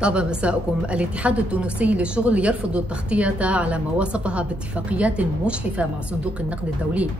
طاب مساءكم الاتحاد التونسي للشغل يرفض التغطية على ما وصفها باتفاقيات مجحفة مع صندوق النقد الدولي.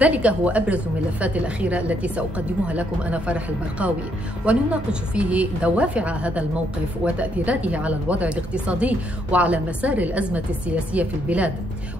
ذلك هو أبرز الملفات الأخيرة التي سأقدمها لكم أنا فرح البرقاوي. ونناقش فيه دوافع هذا الموقف وتأثيراته على الوضع الاقتصادي وعلى مسار الأزمة السياسية في البلاد.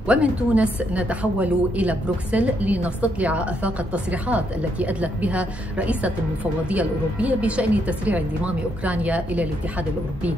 ومن تونس نتحول إلى بروكسل لنستطلع آفاق التصريحات التي أدلت بها رئيسة المفوضية الأوروبية بشأن تسريع انضمام أوكرانيا إلى الاتحاد الأوروبي. الفلسطين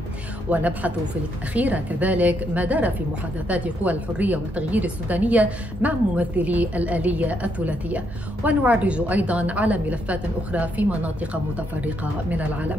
ونبحث في الأخيرة كذلك ما دار في محادثات قوى الحرية والتغيير السودانية مع ممثلي الآلية الثلاثية. ونعرج أيضا على ملفات أخرى في مناطق متفرقة من العالم.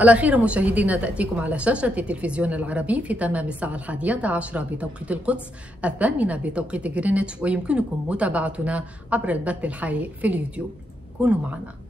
الأخيرة مشاهدينا تأتيكم على شاشة التلفزيون العربي في تمام الساعة الحادية عشرة بتوقيت القدس الثامنة بتوقيت جرينتش ويمكنكم متابعتنا عبر البث الحي في اليوتيوب. كونوا معنا.